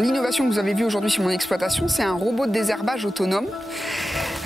L'innovation que vous avez vue aujourd'hui sur mon exploitation, c'est un robot de désherbage autonome.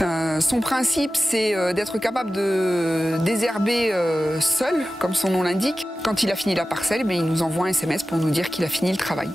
Euh, son principe, c'est euh, d'être capable de désherber euh, seul, comme son nom l'indique. Quand il a fini la parcelle, mais il nous envoie un SMS pour nous dire qu'il a fini le travail.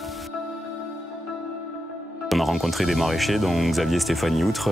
On a rencontré des maraîchers, dont Xavier et Stéphanie Outre,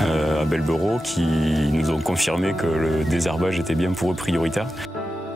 à Belbereau, qui nous ont confirmé que le désherbage était bien pour eux prioritaire.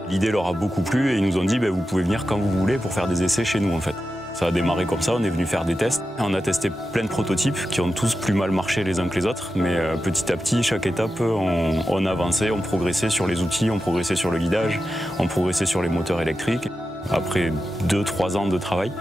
L'idée leur a beaucoup plu et ils nous ont dit ben, vous pouvez venir quand vous voulez pour faire des essais chez nous en fait. Ça a démarré comme ça, on est venu faire des tests. On a testé plein de prototypes qui ont tous plus mal marché les uns que les autres, mais euh, petit à petit, chaque étape, on, on avançait, on progressait sur les outils, on progressait sur le guidage, on progressait sur les moteurs électriques. Après 2-3 ans de travail,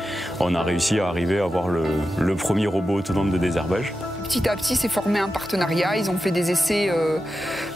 on a réussi à arriver à avoir le, premier robot autonome de désherbage. Petit à petit, s'est formé un partenariat. Ils ont fait des essais euh,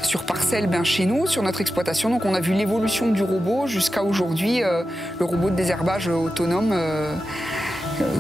sur parcelle ben, chez nous, sur notre exploitation. Donc on a vu l'évolution du robot jusqu'à aujourd'hui, euh, le robot de désherbage autonome. euh,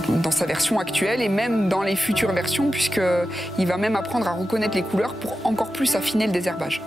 dans sa version actuelle et même dans les futures versions puisqu'il va même apprendre à reconnaître les couleurs pour encore plus affiner le désherbage.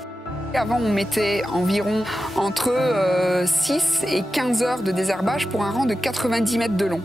Avant, on mettait environ entre euh, 6 et 15 heures de désherbage pour un rang de 90 mètres de long.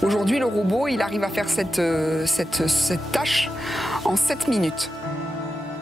Aujourd'hui, le robot, il arrive à faire cette, euh, cette tâche en 7 minutes.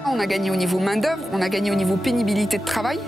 On a gagné au niveau main-d'œuvre, on a gagné au niveau pénibilité de travail,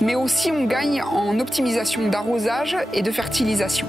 mais aussi on gagne en optimisation d'arrosage et de fertilisation.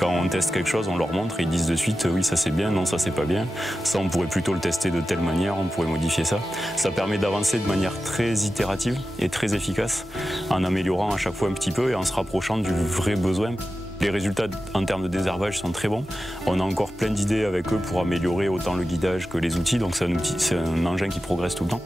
Quand on teste quelque chose, on leur montre et ils disent de suite oui ça c'est bien, non ça c'est pas bien. Ça on pourrait plutôt le tester de telle manière, on pourrait modifier ça. Ça permet d'avancer de manière très itérative et très efficace en améliorant à chaque fois un petit peu et en se rapprochant du vrai besoin. Les résultats en termes de désherbage sont très bons. On a encore plein d'idées avec eux pour améliorer autant le guidage que les outils, donc c'est un, un engin qui progresse tout le temps.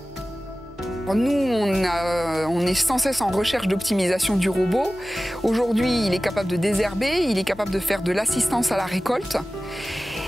Nous, on, a- on est sans cesse en recherche d'optimisation du robot. Aujourd'hui, il est capable de désherber, il est capable de faire de l'assistance à la récolte.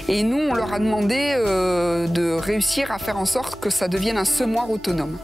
Et nous, on leur a demandé euh, de réussir à faire en sorte que ça devienne un semoir autonome.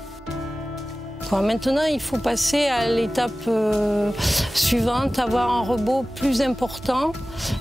Maintenant, il faut passer à l'étape euh, suivante, avoir un robot plus important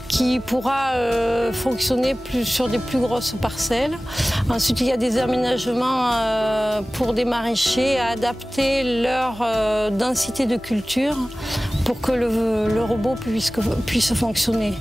qui pourra euh, fonctionner sur des plus grosses parcelles. Ensuite, il y a des aménagements euh, pour des maraîchers à adapter leur densité de culture pour que le, robot puisse fonctionner.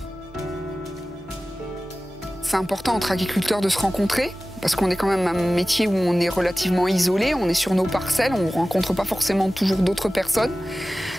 C'est important entre agriculteurs de se rencontrer parce qu'on est quand même un métier où on est relativement isolé, on est sur nos parcelles, on ne rencontre pas forcément toujours d'autres personnes.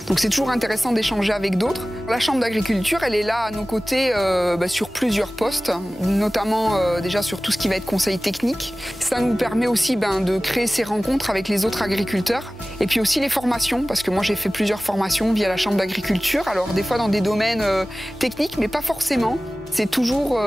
Donc c'est toujours intéressant d'échanger avec d'autres. La Chambre d'agriculture, elle est là à nos côtés euh, bah, sur plusieurs postes, notamment euh, déjà sur tout ce qui va être conseil technique. Ça nous permet aussi ben, de créer ces rencontres avec les autres agriculteurs. Et puis aussi les formations, parce que moi j'ai fait plusieurs formations via la Chambre d'agriculture, alors des fois dans des domaines euh, techniques, mais pas forcément. C'est toujours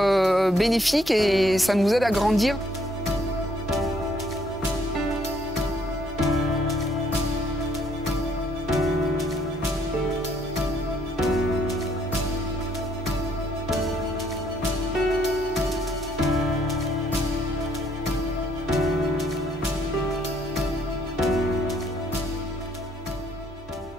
bénéfique et ça nous aide à grandir.